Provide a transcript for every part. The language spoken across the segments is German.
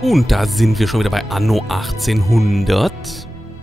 Und da sind wir schon wieder bei Anno 1800.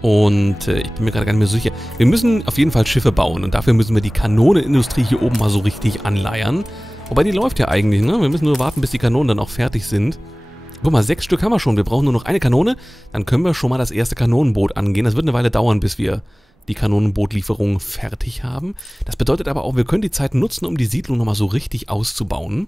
Und äh, ich bin mir gerade gar nicht mehr sicher. Wir müssen auf jeden Fall Schiffe bauen und dafür müssen wir die Kanonenindustrie hier oben mal so richtig anleiern. Wobei die läuft ja eigentlich, ne? Wir müssen nur warten, bis die Kanonen dann auch fertig sind. Guck mal, sechs Stück haben wir schon. Wir brauchen nur noch eine Kanone. Dann können wir schon mal das erste Kanonenboot angehen. Das wird eine Weile dauern, bis wir die Kanonenbootlieferung fertig haben. Das bedeutet aber auch, wir können die Zeit nutzen, um die Siedlung nochmal so richtig auszubauen.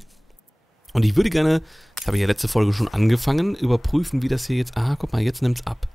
Und ich würde gerne, das habe ich ja letzte Folge schon angefangen, überprüfen, wie das hier jetzt... Ah, guck mal, jetzt nimmt es ab.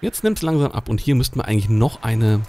Jetzt nimmt es langsam ab. Und hier müssten wir eigentlich noch eine...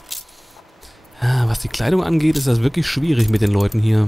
Ah, was die Kleidung angeht, ist das wirklich schwierig mit den Leuten hier.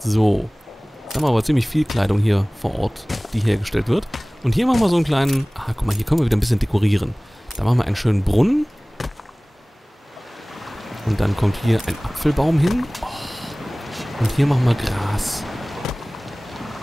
So. Jetzt haben wir aber ziemlich viel Kleidung hier vor Ort, die hergestellt wird. Und hier machen wir so einen kleinen... Ah, guck mal, hier können wir wieder ein bisschen dekorieren. Da machen wir einen schönen Brunnen. Und dann kommt hier ein Apfelbaum hin. Oh. Und hier machen wir Gras.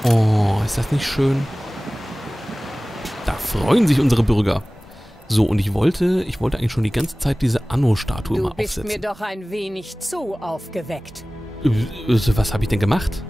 Oh, ist das nicht schön? Da freuen sich unsere Bürger. So, und ich wollte, ich wollte eigentlich schon die ganze Zeit diese Anno-Statue mal aufsetzen. Du bist mir doch ein wenig zu aufgeweckt. Äh, was habe ich denn gemacht?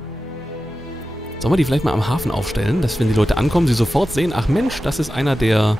Sollen wir die vielleicht mal am Hafen aufstellen, dass wenn die Leute ankommen, sie sofort sehen, ach Mensch, das ist einer der...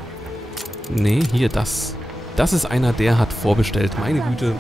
Nee, hier, das. Das ist einer, der hat vorbestellt. Meine Güte.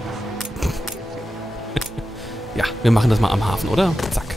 Ja, wir machen das mal am Hafen, oder? Zack.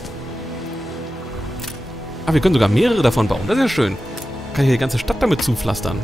Ah, wir können sogar mehrere davon bauen. Das ist ja schön. Kann ich hier die ganze Stadt damit zupflastern.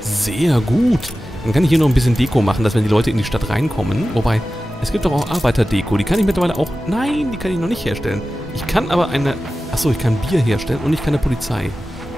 Sehr gut. Dann kann ich hier noch ein bisschen Deko machen, dass wenn die Leute in die Stadt reinkommen. Wobei, es gibt doch auch Arbeiterdeko. Die kann ich mittlerweile auch... Nein, die kann ich noch nicht herstellen. Ich kann aber eine... Achso, ich kann Bier herstellen und ich kann eine Polizei.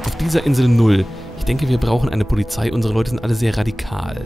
Auf dieser Insel null. Ich denke, wir brauchen eine Polizei. Unsere Leute sind alle sehr radikal.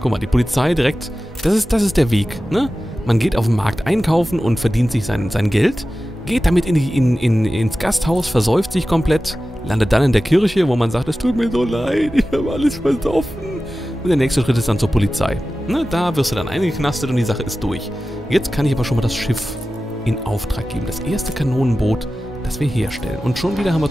Guck mal, die Polizei direkt... Das ist, das ist der Weg, ne? Man geht auf den Markt einkaufen und verdient sich sein, sein Geld, geht damit in die, in, in, ins Gasthaus, versäuft sich komplett, landet dann in der Kirche, wo man sagt, es tut mir so leid, ich habe alles versoffen. Und der nächste Schritt ist dann zur Polizei. Ne, da wirst du dann eingeknastet und die Sache ist durch. Jetzt kann ich aber schon mal das Schiff in Auftrag geben. Das erste Kanonenboot, das wir herstellen. Und schon wieder haben wir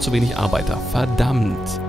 zu wenig Arbeiter. Verdammt.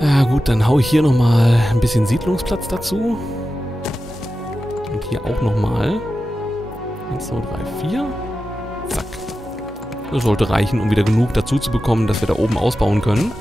Ja gut, dann haue ich hier nochmal ein bisschen Siedlungsplatz dazu. Und hier auch nochmal. 1, 2, 3, 4. Zack. Das sollte reichen, um wieder genug dazu zu bekommen, dass wir da oben ausbauen können.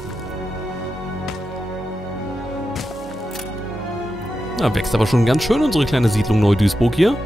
Da wächst aber schon ganz schön unsere kleine Siedlung Neu-Duisburg hier.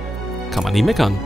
Kann man nie meckern.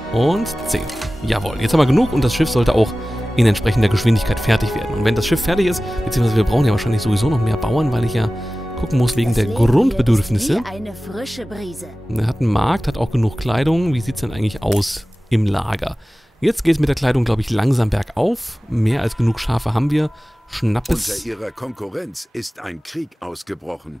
Und 10. Jawohl, jetzt haben wir genug und das Schiff sollte auch in entsprechender Geschwindigkeit fertig werden. Und wenn das Schiff fertig ist, beziehungsweise wir brauchen ja wahrscheinlich sowieso noch mehr Bauern, weil ich ja gucken muss wegen der Grundbedürfnisse. Er hat einen Markt, hat auch genug Kleidung. Wie sieht es denn eigentlich aus im Lager? Jetzt geht es mit der Kleidung, glaube ich, langsam bergauf. Mehr als genug Schafe haben wir. Schnappes. Unter ihrer Konkurrenz ist ein Krieg ausgebrochen.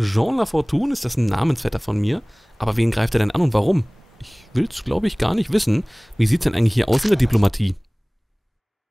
Jean Lafortune ist das ein Namensvetter von mir. Aber wen greift er denn an und warum? Ich will es, glaube ich, gar nicht wissen. Wie sieht es denn eigentlich hier aus in der Diplomatie?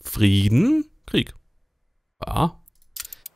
Frieden, Krieg. Ja,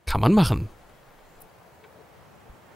kann man machen.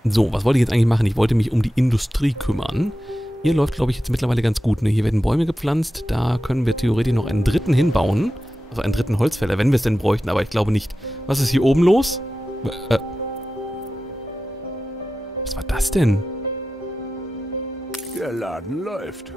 So, was wollte ich jetzt eigentlich machen? Ich wollte mich um die Industrie kümmern. Hier läuft, glaube ich, jetzt mittlerweile ganz gut. Ne? Hier werden Bäume gepflanzt. Da können wir theoretisch noch einen dritten hinbauen. Also einen dritten Holzfäller, wenn wir es denn bräuchten. Aber ich glaube nicht. Was ist hier oben los? Äh, was war das denn? Der Laden läuft.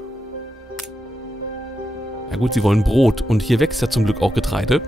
Ja gut, sie wollen Brot. Und hier wächst ja zum Glück auch Getreide.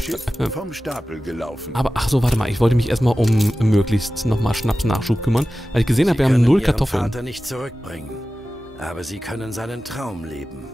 Schiff vom Stapel gelaufen. Aber ach so, warte mal, ich wollte mich erstmal um möglichst nochmal Schnapsnachschub kümmern, weil ich gesehen habe, wir haben null Ihren Kartoffeln. Vater nicht zurückbringen, aber sie können seinen Traum leben.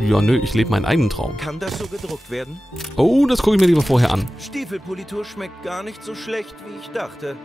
Ja, nö, ich lebe meinen eigenen Traum. Kann das so gedruckt werden? Oh, das gucke ich mir lieber vorher an. Stiefelpolitur schmeckt gar nicht so schlecht, wie ich dachte.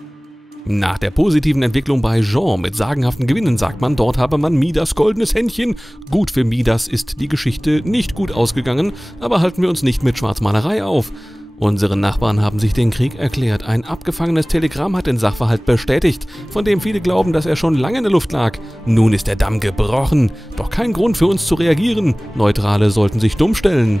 Nach der positiven Entwicklung bei Jean mit sagenhaften Gewinnen sagt man, dort habe man Midas goldenes Händchen. Gut für Midas ist die Geschichte nicht gut ausgegangen, aber halten wir uns nicht mit Schwarzmalerei auf. Unsere Nachbarn haben sich den Krieg erklärt. Ein abgefangenes Telegramm hat den Sachverhalt bestätigt, von dem viele glauben, dass er schon lange in der Luft lag. Nun ist der Damm gebrochen. Doch kein Grund für uns zu reagieren. Neutrale sollten sich dumm stellen.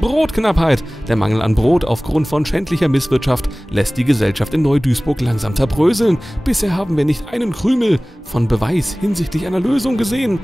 Brotknappheit. Der Mangel an Brot aufgrund von schändlicher Misswirtschaft lässt die Gesellschaft in Neu-Duisburg langsam zerbröseln. Bisher haben wir nicht einen Krümel von Beweis hinsichtlich einer Lösung gesehen.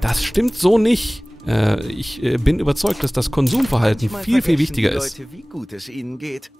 Das stimmt so nicht. Äh, ich äh, bin überzeugt, dass das Konsumverhalten viel, viel wichtiger ist. Leute, wie gut es ihnen geht.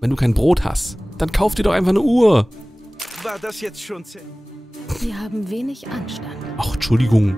Wenn du kein Brot hast, dann kauf dir doch einfach eine Uhr. War das jetzt schon? Sie haben wenig Anstand. Ach, Entschuldigung.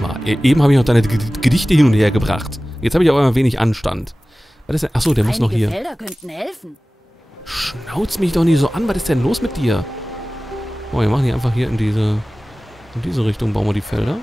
Mal, e- eben habe ich noch deine Gedichte hin und her gebracht. Jetzt habe ich aber immer wenig Anstand. Was ist denn? Achso, der muss noch hier. Felder könnten helfen. Schnauz mich doch nicht so an. Was ist denn los mit dir? Oh, wir machen hier einfach hier in diese, in diese Richtung bauen wir die Felder.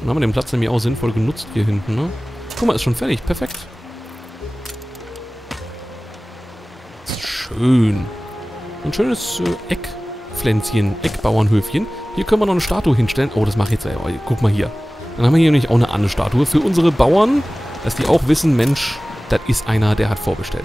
Dann haben wir den Platz nämlich auch sinnvoll genutzt hier hinten, ne? Guck mal, ist schon fertig. Perfekt. Schön. Ein schönes äh, Eckpflänzchen, Eckbauernhöfchen. Hier können wir noch eine Statue hinstellen. Oh, das mache ich jetzt. Oh, guck mal hier. Dann haben wir hier nämlich auch eine andere Statue für unsere Bauern, dass die auch wissen, Mensch, das ist einer, der hat vorbestellt.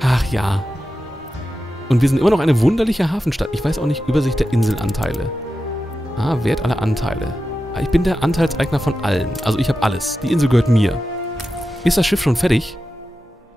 Ach ja. Und wir sind immer noch eine wunderliche Hafenstadt. Ich weiß auch nicht Übersicht der Inselanteile. Ah, Wert aller Anteile. Ah, Ich bin der Anteilseigner von allen. Also ich habe alles. Die Insel gehört mir. Ist das Schiff schon fertig?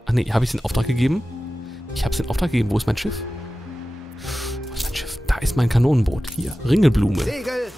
Ach nee, habe ich es in Auftrag gegeben? Ich habe es in Auftrag gegeben. Wo ist mein Schiff? Wo ist mein Schiff? Da ist mein Kanonenboot. Hier, Ringelblume. Segel!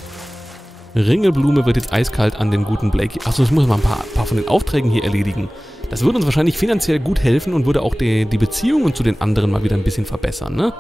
Ringelblume wird jetzt eiskalt an den guten Blakey. Achso, ich muss mal ein paar, paar von den Aufträgen hier erledigen. Das würde uns wahrscheinlich finanziell gut helfen und würde auch die, die Beziehungen zu den anderen mal wieder ein bisschen verbessern, ne?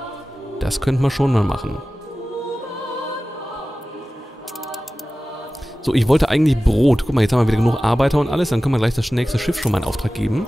Das könnte man schon mal machen. So, ich wollte eigentlich Brot. Guck mal, jetzt haben wir wieder genug Arbeiter und alles. Dann können wir gleich das nächste Schiff schon mal in Auftrag geben.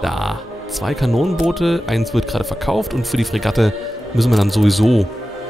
Da. Zwei Kanonenboote. Eins wird gerade verkauft. Und für die Fregatte müssen wir dann sowieso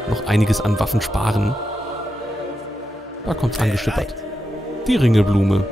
noch einiges an Waffen sparen. Da kommt's angeschippert. Die Ringelblume.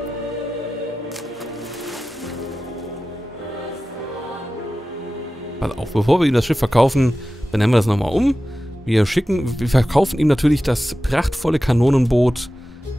Pass auf, bevor wir ihm das Schiff verkaufen, benennen wir das nochmal um. Wir schicken, wir verkaufen ihm natürlich das prachtvolle Kanonenboot.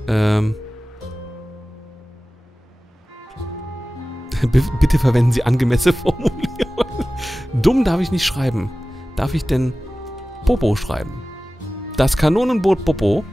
Ähm. Bitte verwenden Sie angemessene Formulierungen. Dumm darf ich nicht schreiben. Darf ich denn Popo schreiben? Das Kanonenboot Popo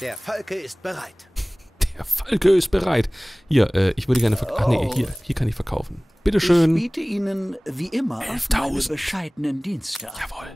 Der Falke ist bereit. Der Falke ist bereit. Hier, äh, ich würde gerne verkaufen. Ach nee, hier, hier kann ich verkaufen. Bitteschön. Ich biete Ihnen wie immer auf 11.000. meine bescheidenen Dienste. Jawohl.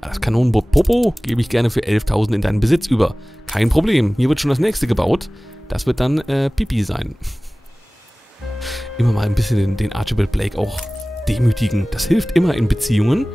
Das Kanonenboot Popo gebe ich gerne für 11.000 in deinen Besitz über. Kein Problem. Hier wird schon das nächste gebaut. Das wird dann äh, Pipi sein. Immer mal ein bisschen den, den Archibald Blake auch demütigen. Das hilft immer in Beziehungen.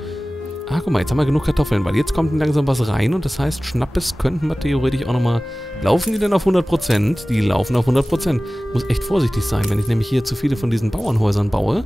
Ah, guck mal, jetzt haben wir genug Kartoffeln, weil jetzt kommt langsam was rein und das heißt, Schnappes könnten wir theoretisch auch nochmal... Laufen die denn auf 100%? Die laufen auf 100%. Muss echt vorsichtig sein, wenn ich nämlich hier zu viele von diesen Bauernhäusern baue.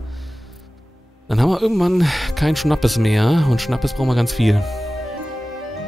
Dann haben wir irgendwann kein Schnappes mehr und Schnappes brauchen wir ganz viel.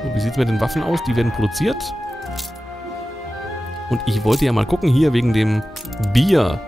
So, wie sieht es mit den Waffen aus? Die werden produziert. Und ich wollte ja mal gucken, hier wegen dem Bier.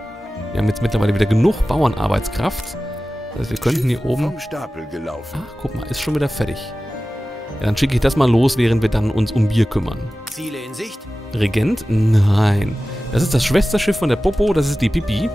Wir haben jetzt mittlerweile wieder genug Bauernarbeitskraft. Das heißt, wir könnten hier oben... Vom Stapel gelaufen. Ach, guck mal, ist schon wieder fertig. Ja, dann schicke ich das mal los, während wir dann uns um Bier kümmern. Ziele in Sicht. Regent? Nein. Das ist das Schwesterschiff von der Popo, das ist die Pipi.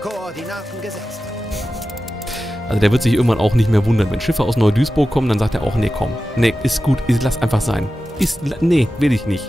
Koordinaten gesetzt. Also der wird sich irgendwann auch nicht mehr wundern. Wenn Schiffe aus Neu-Duisburg kommen, dann sagt er auch, nee, komm. Nee, ist gut, ist, lass einfach sein. Ist, nee, will ich nicht.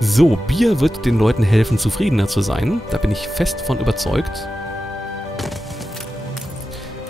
So, Bier wird den Leuten helfen, zufriedener zu sein. Da bin ich fest von überzeugt.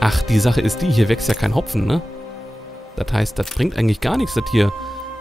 Ach, die Sache ist die, hier wächst ja kein Hopfen, ne? Das heißt, das bringt eigentlich gar nichts, das hier...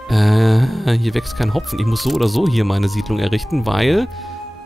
Äh, hier wächst kein Hopfen. Ich muss so oder so hier meine Siedlung errichten, weil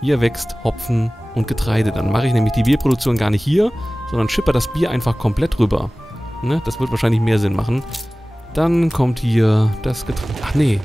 hier wächst Hopfen und Getreide. Dann mache ich nämlich die Bierproduktion gar nicht hier, sondern schipper das Bier einfach komplett rüber. Ne? Das wird wahrscheinlich mehr Sinn machen. Dann kommt hier das Getreide. Ach nee.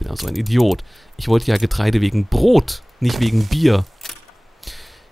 Bin also ein Idiot. Ich wollte ja Getreide wegen Brot, nicht wegen Bier.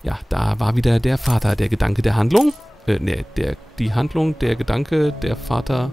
Ja, da war wieder der Vater, der Gedanke der Handlung. Äh, ne, der, die Handlung, der Gedanke, der Vater.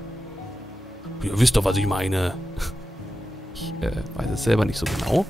Ihr wisst doch, was ich meine. Ich äh, weiß es selber nicht so genau.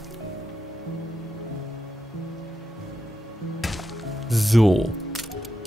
So.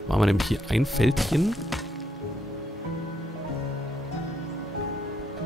Machen wir nämlich hier ein Fältchen.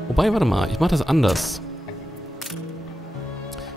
Wobei, warte mal, ich mache das anders.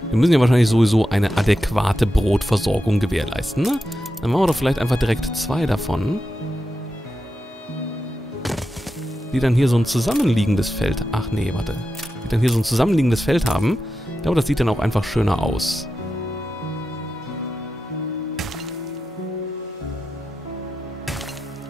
Wir müssen ja wahrscheinlich sowieso eine adäquate Brotversorgung gewährleisten, ne? Dann machen wir doch vielleicht einfach direkt zwei davon. Die dann hier so ein zusammenliegendes Feld... Ach nee, warte. Die dann hier so ein zusammenliegendes Feld haben. Ich glaube, das sieht dann auch einfach schöner aus.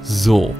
So.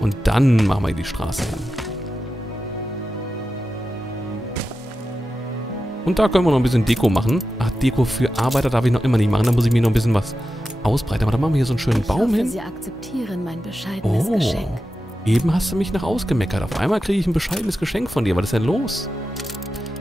Und dann machen wir die Straße hin. Und da können wir noch ein bisschen Deko machen. Ach, Deko für Arbeiter darf ich noch immer nicht machen. Da muss ich mir noch ein bisschen was ausbreiten. Aber da machen wir hier so einen schönen Ich Baum hoffe, hin. Sie akzeptieren mein bescheidenes Oh. Geschenk. Eben hast du mich nach ausgemeckert. Auf einmal kriege ich ein bescheidenes Geschenk von dir. Was ist denn los?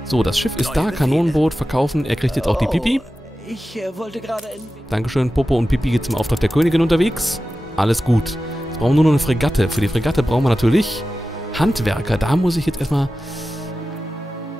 So, das Schiff ist da. Kanonenboot verkaufen. Er kriegt jetzt auch die Pipi. Oh, ich äh, wollte gerade. Dankeschön, Popo und Pipi geht zum Auftrag der Königin unterwegs. Alles gut. Jetzt brauchen wir nur noch eine Fregatte. Für die Fregatte brauchen wir natürlich Handwerker. Da muss ich jetzt erstmal...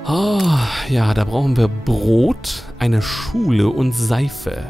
Ah, ja, da brauchen wir Brot, eine Schule und Seife.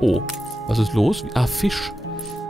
Oh, was ist los? Ah, Fisch.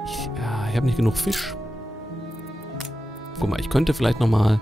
Ich, ja, ich habe nicht genug Fisch. Guck mal, ich könnte vielleicht nochmal...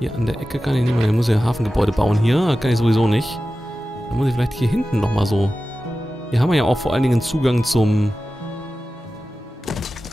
Hier an der Ecke kann ich nicht mehr... Ich muss ja ein Hafengebäude bauen hier. Kann ich sowieso nicht. Dann muss ich vielleicht hier hinten nochmal so... Hier haben wir ja auch vor allen Dingen Zugang zum...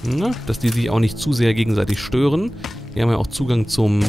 Na, dass die sich auch nicht zu sehr gegenseitig stören. Hier haben wir auch Zugang zum,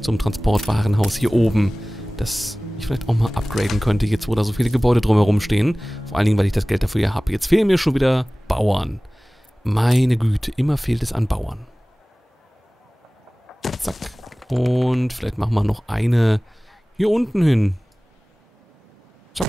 zum Transportwarenhaus hier oben. Das ich vielleicht auch mal upgraden könnte, jetzt wo da so viele Gebäude drumherum stehen. Vor allen Dingen, weil ich das Geld dafür ja habe. Jetzt fehlen mir schon wieder Bauern. Meine Güte, immer fehlt es an Bauern. Zack. Und vielleicht machen wir noch eine hier unten hin. Zack.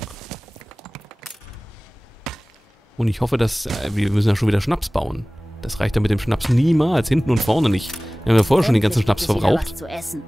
Und ich hoffe, dass... Äh, wir müssen ja schon wieder Schnaps bauen. Das reicht ja mit dem Schnaps niemals, hinten und vorne nicht. Wir haben ja vorher schon den ganzen Schnaps verbraucht. was zu essen.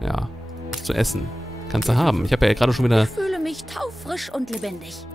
Ja, zu essen. Kannst du haben. Ich habe ja gerade schon wieder Ich fühle mich taufrisch und lebendig.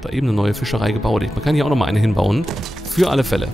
da eben eine neue Fischerei gebaut. Man kann hier auch nochmal eine hinbauen. Für alle Fälle.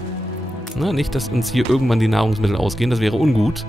Na, nicht, dass uns hier irgendwann die Nahrungsmittel ausgehen. Das wäre ungut.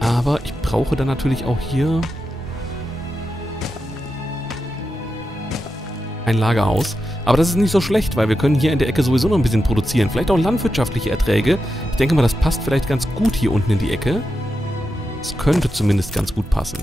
Aber ich brauche dann natürlich auch hier ein Lagerhaus. Aber das ist nicht so schlecht, weil wir können hier in der Ecke sowieso noch ein bisschen produzieren. Vielleicht auch landwirtschaftliche Erträge. Ich denke mal, das passt vielleicht ganz gut hier unten in die Ecke. Es könnte zumindest ganz gut passen.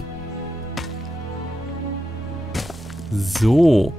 So.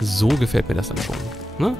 So gefällt mir das dann schon. Ne?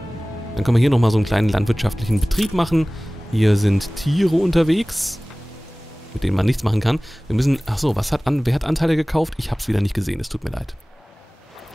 Dann können wir hier nochmal so einen kleinen landwirtschaftlichen Betrieb machen. Hier sind Tiere unterwegs, mit denen man nichts machen kann. Wir müssen... Achso, was hat an, wer hat Anteile gekauft? Ich habe es wieder nicht gesehen, es tut mir leid.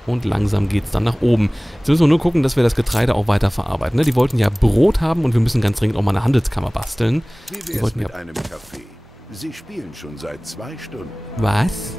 Und langsam geht es dann nach oben. Jetzt müssen wir nur gucken, dass wir das Getreide auch weiter verarbeiten. Ne? Die wollten ja Brot haben und wir müssen ganz dringend auch mal eine Handelskammer basteln. Wie Die wollten ja... einem Kaffee? Sie spielen schon seit zwei Stunden. Was?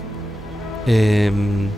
Ähm...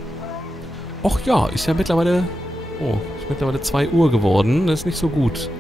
Och ja, ist ja mittlerweile... Oh, ist mittlerweile 2 Uhr geworden. Das ist nicht so gut.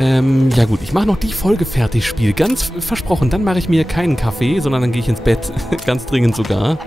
Ähm, ja gut, ich mache noch die Folge fertig, Spiel. Ganz versprochen, dann mache ich mir keinen Kaffee, sondern dann gehe ich ins Bett. Ganz dringend sogar.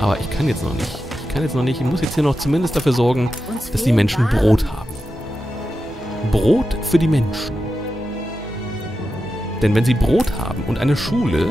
Aber ich kann jetzt noch nicht. Ich kann jetzt noch nicht. Ich muss jetzt hier noch zumindest dafür sorgen, dass die Menschen. Brot haben. Brot für die Menschen. Denn wenn sie Brot haben und eine Schule,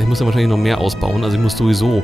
ich muss ja wahrscheinlich noch mehr ausbauen, also ich muss sowieso.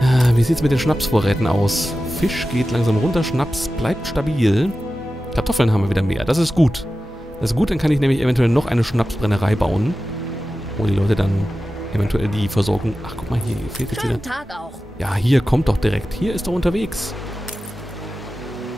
Ah, Wie sieht es mit den Schnapsvorräten aus? Fisch geht langsam runter, Schnaps bleibt stabil. Kartoffeln haben wir wieder mehr, das ist gut. Das ist gut, dann kann ich nämlich eventuell noch eine Schnapsbrennerei bauen. Wo die Leute dann eventuell die Versorgung... Ach, guck mal hier, hier fehlt jetzt wieder... Ja, hier, kommt doch direkt. Hier ist er unterwegs.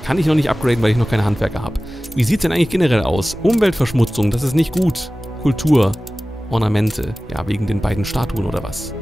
Kann ich noch nicht upgraden, weil ich noch keine Handwerker habe. Wie sieht's denn eigentlich generell aus? Umweltverschmutzung, das ist nicht gut. Kultur, Ornamente. Ja, wegen den beiden Statuen oder was?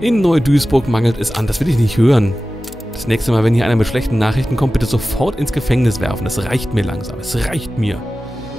In Neu-Duisburg mangelt es an. Das will ich nicht hören. Das nächste Mal, wenn hier einer mit schlechten Nachrichten kommt, bitte sofort ins Gefängnis werfen. Das reicht mir langsam. Es reicht mir.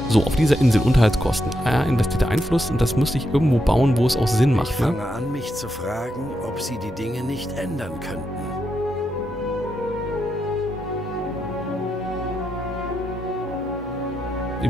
So, auf dieser Insel Unterhaltskosten. Ah, investierter Einfluss und das müsste ich irgendwo bauen, wo es auch Sinn Ich macht. Ne? fange an, mich zu fragen, ob sie die Dinge nicht ändern könnten.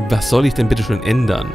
Was soll ich denn bitte schön ändern?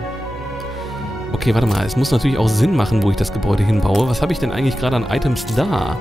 Okay, warte mal. Es muss natürlich auch Sinn machen, wo ich das Gebäude hinbaue. Was habe ich denn eigentlich gerade an Items da?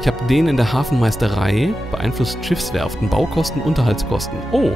Ich habe den in der Hafenmeisterei. Beeinflusst Schiffswerften, Baukosten, Unterhaltskosten. Oh.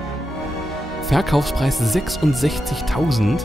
Verkaufspreis 66.000.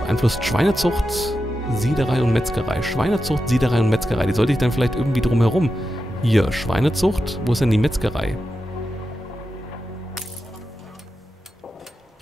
Beeinflusst Schweinezucht, Siederei und Metzgerei. Schweinezucht, Siederei und Metzgerei. Die sollte ich dann vielleicht irgendwie drumherum. Hier, Schweinezucht. Wo ist denn die Metzgerei?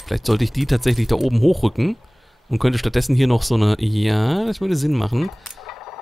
Vielleicht sollte ich die tatsächlich da oben hochrücken und könnte stattdessen hier noch so eine... Ja, das würde Sinn machen.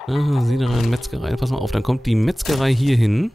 Ah, Siederei und Metzgerei. Pass mal auf, dann kommt die Metzgerei hier hin.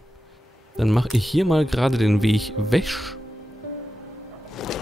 Dann mache ich hier mal gerade den Weg wäsch.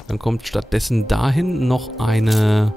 Dann kommt stattdessen dahin noch eine,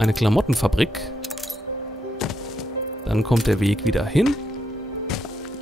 eine Klamottenfabrik. Dann kommt der Weg wieder hin.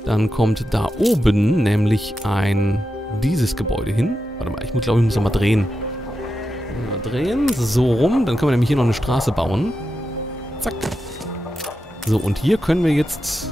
Dann kommt da oben nämlich ein dieses Gebäude hin. Warte mal, ich glaube ich muss noch mal drehen. Mal drehen, so rum. Dann können wir nämlich hier noch eine Straße bauen. Zack. So, und hier können wir jetzt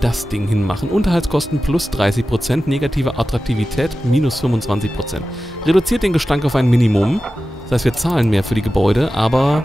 das Ding hinmachen. Unterhaltskosten plus 30%, negative Attraktivität minus 25%. Reduziert den Gestank auf ein Minimum. Das heißt, wir zahlen mehr für die Gebäude, aber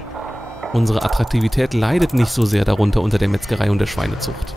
unsere Attraktivität leidet nicht so sehr darunter unter der Metzgerei und der Schweinezucht.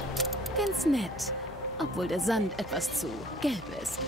Ganz nett. Obwohl der Sand etwas zu gelb ist.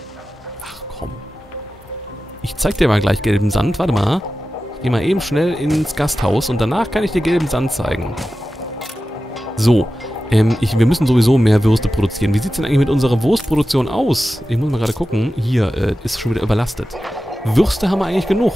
Ach. Ich zeig dir mal gleich gelben Sand. Warte mal. Ich geh mal eben schnell ins Gasthaus und danach kann ich dir gelben Sand zeigen. So. Ähm, ich, wir müssen sowieso mehr Würste produzieren. Wie sieht's denn eigentlich mit unserer Wurstproduktion aus? Ich muss mal gerade gucken. Hier, äh, ist schon wieder überlastet. Würste haben wir eigentlich genug.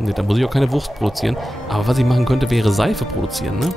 Ne, da muss ich auch keine Wurst produzieren. Aber was ich machen könnte, wäre Seife produzieren, ne?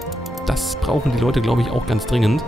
Das brauchen die Leute, glaube ich, auch ganz dringend.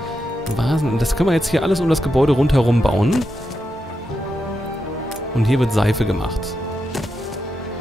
Vasen, das können wir jetzt hier alles um das Gebäude rundherum bauen. Und hier wird Seife gemacht.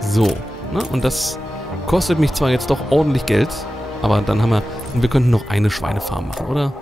So, ne? Und das kostet mich zwar jetzt doch ordentlich Geld, aber dann haben wir... Und wir könnten noch eine Schweinefarm machen, oder?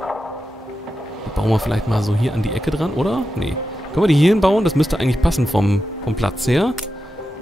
Die bauen wir vielleicht mal so hier an die Ecke dran, oder? Nee. Können wir die hier hinbauen? Das müsste eigentlich passen vom, vom Platz her.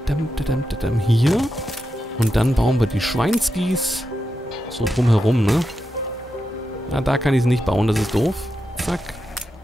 Dam, dam, dam, hier. Und dann bauen wir die Schweinskis so drumherum, ne? Ja, da kann ich es nicht bauen, das ist doof. Zack.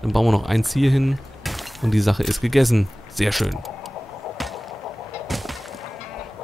Dann bauen wir noch eins hier hin. Und die Sache ist gegessen. Sehr schön.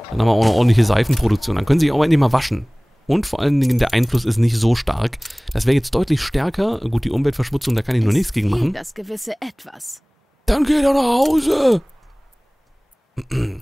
Dann haben wir auch eine ordentliche Seifenproduktion. Dann können sie sich auch endlich mal waschen. Und vor allen Dingen, der Einfluss ist nicht so stark. Das wäre jetzt deutlich stärker. Gut, die Umweltverschmutzung, da kann ich nur nichts gegen machen. Das gewisse Etwas. Dann geht er nach Hause.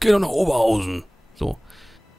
Geh doch nach Oberhausen. So.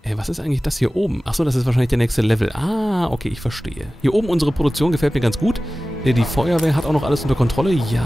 Äh, was ist eigentlich das hier oben? Achso, das ist wahrscheinlich der nächste Level. Ah, okay, ich verstehe. Hier oben unsere Produktion gefällt mir ganz gut. Die Feuerwehr hat auch noch alles unter Kontrolle. Ja,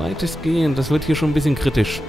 weitestgehend. Das wird hier schon ein bisschen kritisch.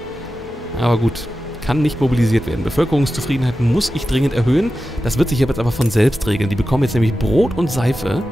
Aber gut, kann nicht mobilisiert werden. Bevölkerungszufriedenheit muss ich dringend erhöhen. Das wird sich jetzt aber von selbst regeln. Die bekommen jetzt nämlich Brot und Seife.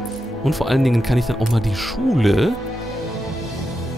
Und vor allen Dingen kann ich dann auch mal die Schule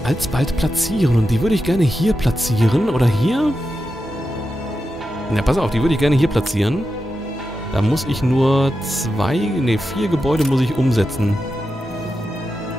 alsbald platzieren. Und die würde ich gerne hier platzieren. Oder hier? Na, pass auf, die würde ich gerne hier platzieren. Da muss ich nur zwei, ne, vier Gebäude muss ich umsetzen.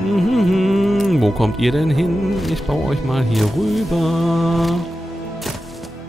Mhm, wo kommt ihr denn hin? Ich baue euch mal hier rüber.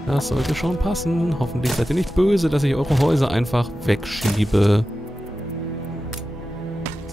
Das sollte schon passen. Hoffentlich seid ihr nicht böse, dass ich eure Häuser einfach wegschiebe.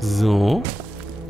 So.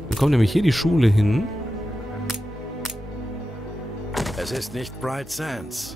Dann kommt nämlich hier die Schule hin. Es ist nicht Bright Sands,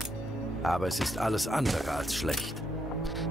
aber es ist alles andere als schlecht.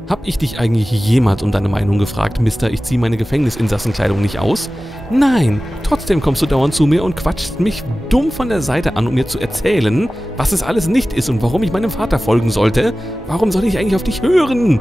Hab ich dich eigentlich jemals um deine Meinung gefragt, Mister, ich ziehe meine Gefängnisinsassenkleidung nicht aus? Nein, trotzdem kommst du dauernd zu mir und quatschst mich dumm von der Seite an, um mir zu erzählen, was es alles nicht ist und warum ich meinem Vater folgen sollte. Warum soll ich eigentlich auf dich hören?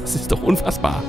Das ist doch unfassbar.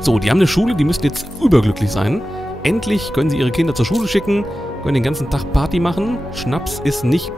So, die haben eine Schule, die müssten jetzt überglücklich sein. Endlich können sie ihre Kinder zur Schule schicken, können den ganzen Tag Party machen. Schnaps ist nicht...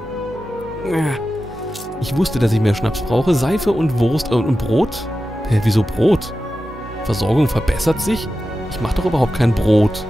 Ich wusste, dass ich mehr Schnaps brauche. Seife und Wurst äh, und Brot? Hä, wieso Brot? Versorgung verbessert sich? Ich mache doch überhaupt kein Brot.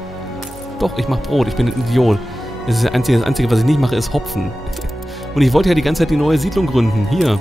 Doch, ich mache Brot. Ich bin ein Idiot. Das, ist das, Einzige, das Einzige, was ich nicht mache, ist Hopfen. Und ich wollte ja die ganze Zeit die neue Siedlung gründen. Hier.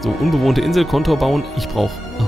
So, unbewohnte Insel, Kontor bauen. Ich brauche... Oh.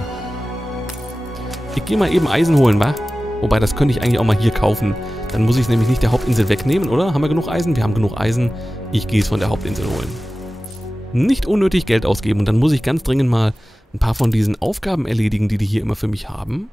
Ich gehe mal eben Eisen holen, wa? Wobei, das könnte ich eigentlich auch mal hier kaufen. Dann muss ich es nämlich nicht der Hauptinsel wegnehmen, oder? Haben wir genug Eisen? Wir haben genug Eisen. Ich gehe es von der Hauptinsel holen. Nicht unnötig Geld ausgeben. Und dann muss ich ganz dringend mal ein paar von diesen Aufgaben erledigen, die die hier immer für mich haben.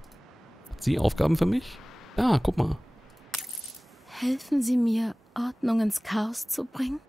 Hat sie Aufgaben für mich? Ja, guck mal. Helfen Sie mir, Ordnung ins Chaos zu bringen?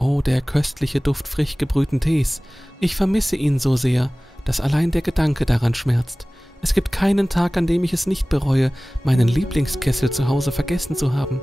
Oh, der köstliche Duft frisch gebrühten Tees. Ich vermisse ihn so sehr, dass allein der Gedanke daran schmerzt. Es gibt keinen Tag, an dem ich es nicht bereue, meinen Lieblingskessel zu Hause vergessen zu haben.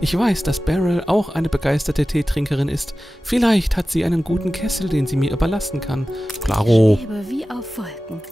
Ich weiß, dass Beryl auch eine begeisterte Teetrinkerin ist. Vielleicht hat sie einen guten Kessel, den sie mir überlassen kann. Klaro. Wie auf Wolken.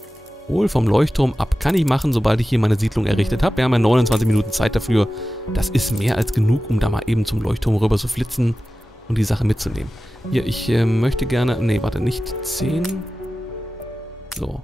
Hol vom Leuchtturm ab. Kann ich machen, sobald ich hier meine Siedlung errichtet habe. Wir haben ja 29 Minuten Zeit dafür. Das ist mehr als genug, um da mal eben zum Leuchtturm rüber zu flitzen und die Sache mitzunehmen. Hier, ich äh, möchte gerne... Nee, warte, nicht 10... So.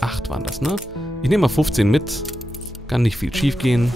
8 waren das, ne? Ich nehme mal 15 mit. Kann nicht viel schief gehen.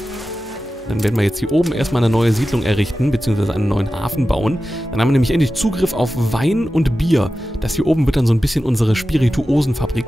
Dann werden wir jetzt hier oben erstmal eine neue Siedlung errichten, beziehungsweise einen neuen Hafen bauen. Dann haben wir nämlich endlich Zugriff auf Wein und Bier. Das hier oben wird dann so ein bisschen unsere Spirituosenfabrik.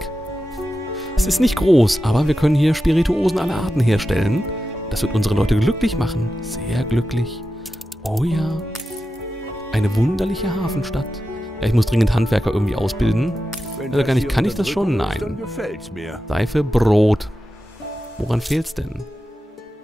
Es ist nicht groß, aber wir können hier Spirituosen aller Arten herstellen. Das wird unsere Leute glücklich machen. Sehr glücklich. Oh ja. Eine wunderliche Hafenstadt. Ja, ich muss dringend Handwerker irgendwie ausbilden. Also gar nicht- kann ich das schon? Nein. Seife, Brot. Woran fehlt's denn?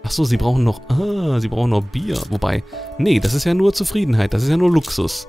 Ach so, sie brauchen noch... Ah, sie brauchen noch Bier. Wobei... Nee, das ist ja nur Zufriedenheit. Das ist ja nur Luxus.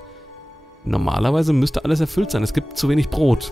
Normalerweise müsste alles erfüllt sein. Es gibt zu wenig Brot.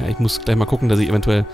Ja, ich muss gleich mal gucken, dass ich eventuell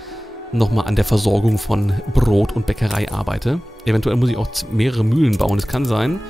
nochmal an der Versorgung von Brot und Bäckerei arbeite. Eventuell muss ich auch mehrere Mühlen bauen. Es kann sein,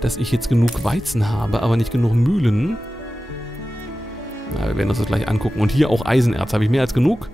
dass ich jetzt genug Weizen habe, aber nicht genug Mühlen. Na, wir werden uns das gleich angucken. Und hier auch Eisenerz. Habe ich mehr als genug?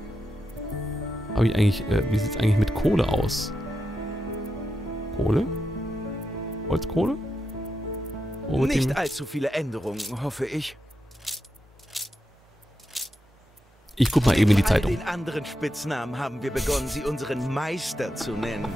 Habe ich eigentlich... Äh, wie sieht es eigentlich mit Kohle aus? Kohle? Holzkohle? Die- Nicht allzu viele Änderungen, hoffe ich. Ich guck mal eben in die All Zeitung. den anderen Spitznamen haben wir begonnen, sie unseren Meister zu nennen.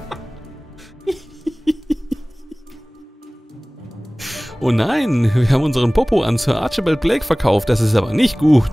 Oh nein, wir haben unseren Popo an Sir Archibald Blake verkauft. Das ist aber nicht gut.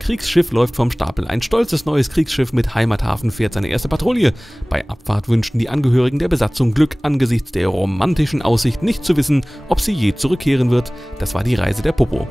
Kriegsschiff läuft vom Stapel. Ein stolzes neues Kriegsschiff mit Heimathafen fährt seine erste Patrouille. Bei Abfahrt wünschten die Angehörigen der Besatzung Glück angesichts der romantischen Aussicht, nicht zu wissen, ob sie je zurückkehren wird. Das war die Reise der Popo.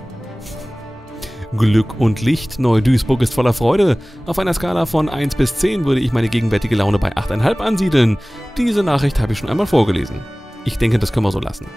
Glück und Licht, Neu-Duisburg ist voller Freude. Auf einer Skala von 1 bis 10 würde ich meine gegenwärtige Laune bei 8,5 ansiedeln. Diese Nachricht habe ich schon einmal vorgelesen. Ich denke, das können wir so lassen.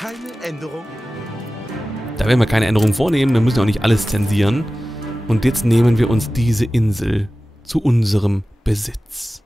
Keine Änderung? Da werden wir keine Änderungen vornehmen, wir müssen ja auch nicht alles zensieren. Und jetzt nehmen wir uns diese Insel zu unserem Besitz.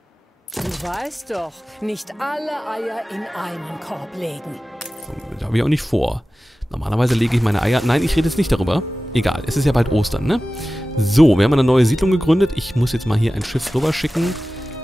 Du weißt doch, nicht alle Eier in einen Korb legen. Das habe ich auch nicht vor. Normalerweise lege ich meine Eier... Nein, ich rede jetzt nicht darüber. Egal, es ist ja bald Ostern, ne? So, wir haben eine neue Siedlung gegründet. Ich muss jetzt mal hier ein Schiff rüber schicken.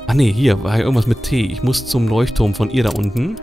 Ah ne, hier war ja irgendwas mit T. Ich muss zum Leuchtturm von ihr da unten.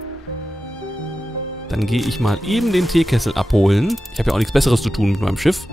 Dann gehe ich mal eben den Teekessel abholen. Ich habe ja auch nichts Besseres zu tun mit meinem Schiff.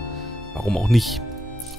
Warum auch nicht?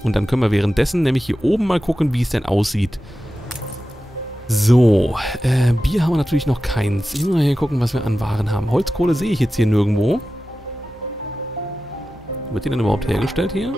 Und dann können wir währenddessen nämlich hier oben mal gucken, wie es denn aussieht. So, äh, Bier haben wir natürlich noch keins. Ich muss mal hier gucken, was wir an Waren haben. Holzkohle sehe ich jetzt hier nirgendwo. Wird die denn überhaupt hergestellt hier?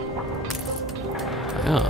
Ah ja.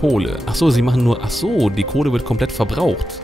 Kohle. Ach so, sie machen nur... Ach so, die Kohle wird komplett verbraucht.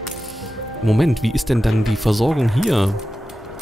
Moment, wie ist denn dann die Versorgung hier?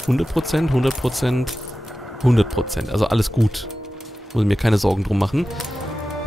100%, 100%, 100%. Also alles gut. Muss ich mir keine Sorgen drum machen.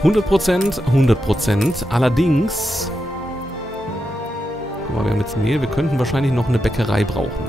100%, 100%. Allerdings... Guck mal, wir haben jetzt Mehl. Wir könnten wahrscheinlich noch eine Bäckerei brauchen.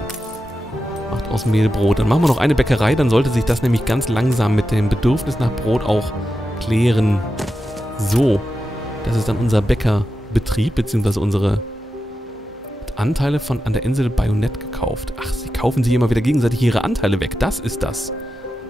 Macht aus Mehl Brot. Dann machen wir noch eine Bäckerei. Dann sollte sich das nämlich ganz langsam mit dem Bedürfnis nach Brot auch klären. So. Das ist dann unser Bäckerbetrieb, beziehungsweise unsere Anteile von an der Insel Bayonet gekauft. Ach, sie kaufen sich immer wieder gegenseitig ihre Anteile weg. Das ist das.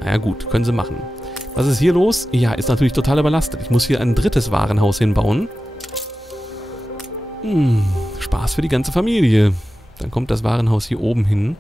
Naja gut, können sie machen. Was ist hier los? Ja, ist natürlich total überlastet. Ich muss hier ein drittes Warenhaus hinbauen. Hm, Spaß für die ganze Familie. Dann kommt das Warenhaus hier oben hin.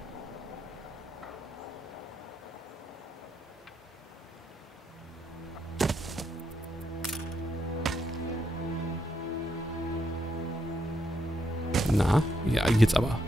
Na, ja, jetzt aber.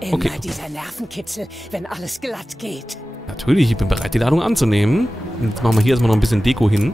Immer Okay. dieser Nervenkitzel, wenn alles glatt geht. Natürlich, ich bin bereit, die Ladung anzunehmen. Jetzt machen wir hier erstmal noch ein bisschen Deko hin.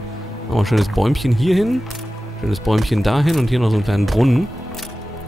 Machen wir ein schönes Bäumchen hier hin. Schönes Bäumchen dahin und hier noch so einen kleinen Brunnen.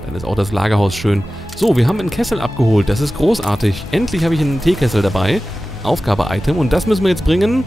Dann ist auch das Lagerhaus schön. So, wir haben einen Kessel abgeholt. Das ist großartig. Endlich habe ich einen Teekessel dabei. Aufgabe-Item. Und das müssen wir jetzt bringen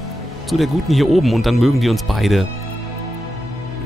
zu der Guten hier oben. Und dann mögen die uns beide.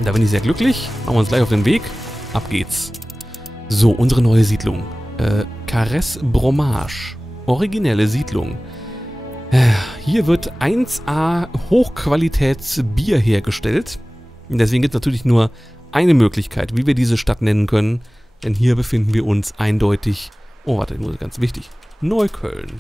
Da bin ich sehr glücklich. Machen wir uns gleich auf den Weg. Ab geht's. So, unsere neue Siedlung. Äh, Caress Bromage. Originelle Siedlung. Hier wird 1A Hochqualitätsbier hergestellt. Deswegen gibt es natürlich nur eine Möglichkeit, wie wir diese Stadt nennen können. Denn hier befinden wir uns eindeutig, oh warte, nur ganz wichtig, Neukölln.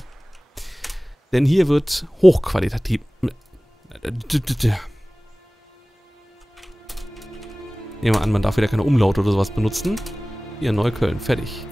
Denn hier wird hochqualitativ... Nehmen wir an, man darf wieder keine Umlaute oder sowas benutzen. Hier, Neukölln, fertig.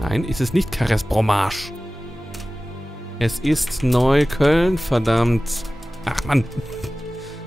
Nein, ist es nicht Caress Bromage. Es ist Neukölln, verdammt. Ach Mann.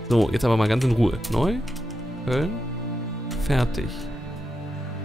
So, jetzt aber mal ganz in Ruhe. Neukölln, fertig.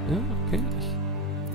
Ja, okay.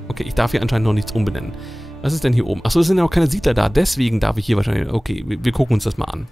Okay, ich darf hier anscheinend noch nichts umbenennen. Was ist denn hier oben? Achso, es sind ja auch keine Siedler da. Deswegen darf ich hier wahrscheinlich... Okay, wir, wir gucken uns das mal an.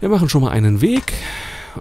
Wir machen schon mal einen Weg.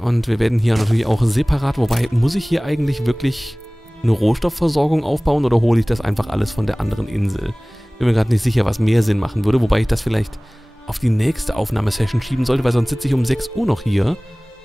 Und wir werden hier natürlich auch separat... Wobei, muss ich hier eigentlich wirklich eine Rohstoffversorgung aufbauen oder hole ich das einfach alles von der anderen Insel? Bin mir gerade nicht sicher, was mehr Sinn machen würde, wobei ich das vielleicht auf die nächste Aufnahmesession schieben sollte, weil sonst sitze ich um 6 Uhr noch hier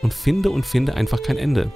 und finde und finde einfach kein Ende.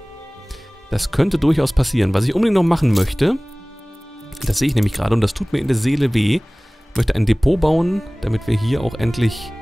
Das könnte durchaus passieren. Was ich unbedingt noch machen möchte, das sehe ich nämlich gerade und das tut mir in der Seele weh, ich möchte ein Depot bauen, damit wir hier auch endlich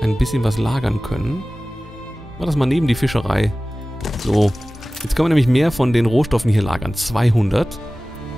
ein bisschen was lagern können. Mach das mal neben die Fischerei. So, jetzt können wir nämlich mehr von den Rohstoffen hier lagern. 200.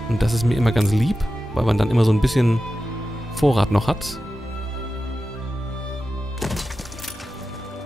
Und das ist mir immer ganz lieb, weil man dann immer so ein bisschen Vorrat noch hat.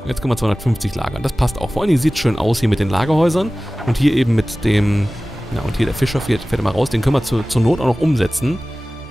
Jetzt können wir 250 lagern. Das passt auch. Vor allen Dingen sieht es schön aus hier mit den Lagerhäusern. Und hier eben mit dem... Ja, und hier der Fischer fährt, fährt mal raus. Den können wir zu, zur Not auch noch umsetzen.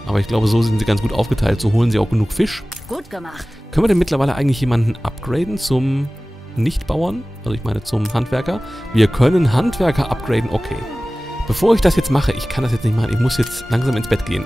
Aber ich glaube, so sind sie ganz gut aufgeteilt. So holen sie auch genug Fisch. Gut gemacht. Können wir denn mittlerweile eigentlich jemanden upgraden zum Nichtbauern? Also ich meine zum Handwerker. Wir können Handwerker upgraden. Okay. Bevor ich das jetzt mache, ich kann das jetzt nicht machen. Ich muss jetzt langsam ins Bett gehen.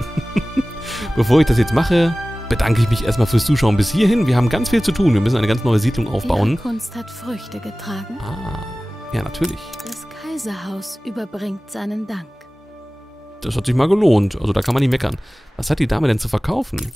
Bevor ich das jetzt mache, bedanke ich mich erstmal fürs Zuschauen bis hierhin. Wir haben ganz viel zu tun. Wir müssen eine ganz neue Siedlung aufbauen. Ihre Kunst hat Früchte getragen. Ah, ja, natürlich. Das Kaiserhaus überbringt seinen Dank. Das hat sich mal gelohnt. Also da kann man nicht meckern. Was hat die Dame denn zu verkaufen?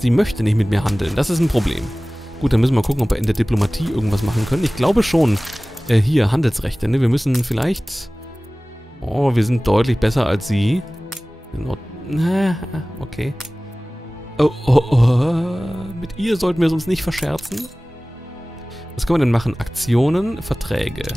Sie möchte nicht mit mir handeln. Das ist ein Problem. Gut, dann müssen wir gucken, ob wir in der Diplomatie irgendwas machen können. Ich glaube schon. Äh, hier, Handelsrechte. Ne? Wir müssen vielleicht... Oh, wir sind deutlich besser als sie. Okay. Oh, oh, oh. Mit ihr sollten wir uns nicht verscherzen. Was können wir denn machen? Aktionen, Verträge.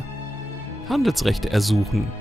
Handelsrechte ersuchen.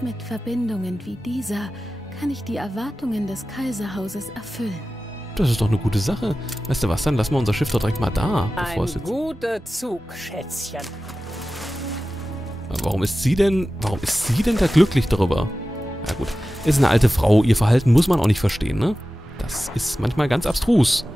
Mit Verbindungen wie dieser kann ich die Erwartungen des Kaiserhauses erfüllen. Das ist doch eine gute Sache. Weißt du was, dann lassen wir unser Schiff doch direkt mal da, bevor es Ein jetzt... guter Zug, Schätzchen. Warum ist sie denn... Warum ist sie denn da glücklich darüber? Na gut, ist eine alte Frau. Ihr Verhalten muss man auch nicht verstehen, ne? Das ist manchmal ganz abstrus.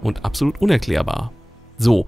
Und absolut unerklärbar. So.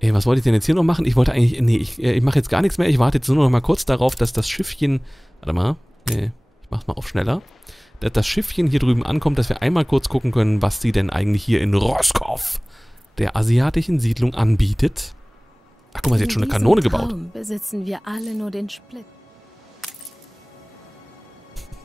Ey, was wollte ich denn jetzt hier noch machen? Ich wollte eigentlich... Nee, ich, äh, ich mache jetzt gar nichts mehr. Ich warte jetzt nur noch mal kurz darauf, dass das Schiffchen... Warte mal. Äh, ich mach's mal auf schneller. Dass das Schiffchen hier drüben ankommt, dass wir einmal kurz gucken können, was sie denn eigentlich hier in Roskov, der asiatischen Siedlung, anbietet. Ach, guck mal, sie hat schon eine Kanone gebaut. Besitzen wir alle nur den Split.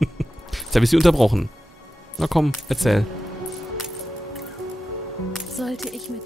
Jetzt habe ich sie unterbrochen. Na komm, erzähl. Sollte ich mit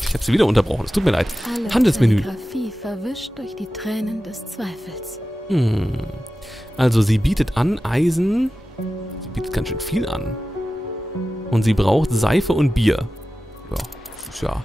Ich habe sie wieder unterbrochen. Es tut mir leid. aller Handelsmenü. Verwischt durch die Tränen des Zweifels. Hm. Also sie bietet an Eisen. Sie bietet ganz schön viel an. Und sie braucht Seife und Bier. Ja, das ist ja...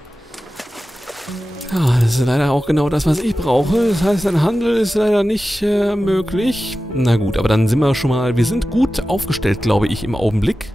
Ja, das ist leider auch genau das, was ich brauche. Das heißt, ein Handel ist leider nicht äh, möglich. Na gut, aber dann sind wir schon mal... Wir sind gut aufgestellt, glaube ich, im Augenblick.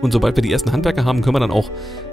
Und sobald wir die ersten Handwerker haben, können wir dann auch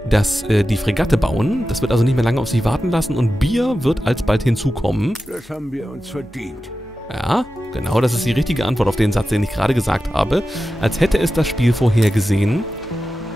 das, äh, die Fregatte bauen. Das wird also nicht mehr lange auf sich warten lassen. Und Bier wird alsbald hinzukommen. Das haben wir uns verdient. Ja, genau, das ist die richtige Antwort auf den Satz, den ich gerade gesagt habe. Als hätte es das Spiel vorhergesehen.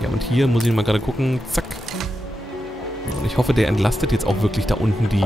Ja, und hier muss ich mal gerade gucken. Zack. Und ich hoffe, der entlastet jetzt auch wirklich da unten die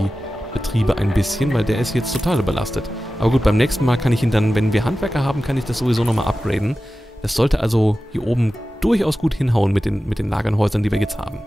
Betriebe ein bisschen, weil der ist jetzt total überlastet. Aber gut, beim nächsten Mal kann ich ihn dann, wenn wir Handwerker haben, kann ich das sowieso nochmal upgraden. Das sollte also hier oben durchaus gut hinhauen mit den, mit den Lagernhäusern, die wir jetzt haben.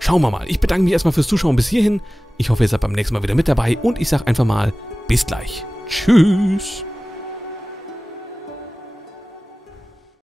Schauen wir mal. Ich bedanke mich erstmal fürs Zuschauen bis hierhin. Ich hoffe, ihr seid beim nächsten Mal wieder mit dabei und ich sage einfach mal, bis gleich. Tschüss.